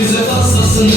bize fazlasını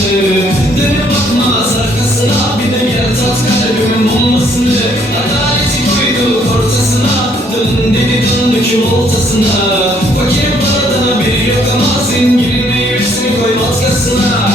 Dene bakma arkasına bir de gel tat kalbimin bombasını Adaleti koyduk ortasına Dön dedi dön döküm oltasına. Fakir parada bir yok ama zenginin meyvesini koy matkasına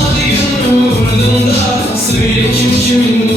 Hadi gönlümü vurdum da Söyle kim kimin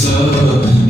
kırpsa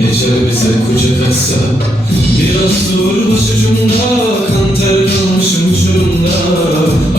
Ecel bize kucak açsa Biraz dur başucumda Kan ter kalmışım uçurumda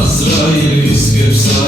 Azrail göz kırpsa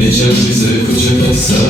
Ecel bize kucak açsa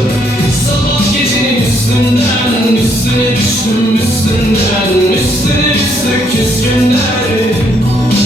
Sabah gecenin üstünden Üstüne düştüm üstünden. Üstüne düştük küskünler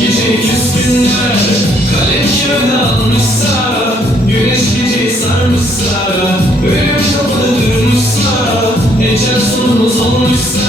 Gece küskünler Kalem kağıda almışsa Güneş geceyi sarmışsa Ölüm durmuşsa Ecel sonumuz olmuşsa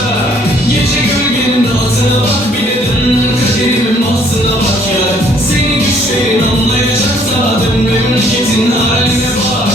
Gece gölgenin altına bak Bir de dön kaderimin altına bak ya Seni düşlerin anlayacaksa Dön memleketin haline bak.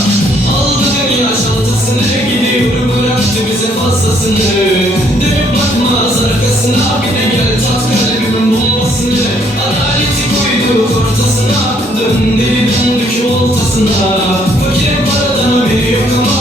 Aldı dünya çantasını Gidiyor bıraktı bize fazlasını. Dönüp bakmaz arkasına Bir de gel tat kalbimin bulmasını Adaleti koyduk ortasına Dön deli döndük voltasına Fakir paradan haberi yok ama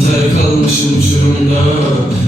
ter kalmışım uçurumda.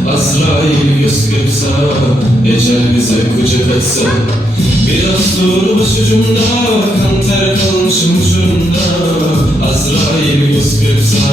Azrail göz kırpsa Ecel bize kucak Biraz dur başucumda Kan ter kalmışım uçurumda. Azrail göz kırpsa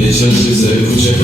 Ecel bize kucak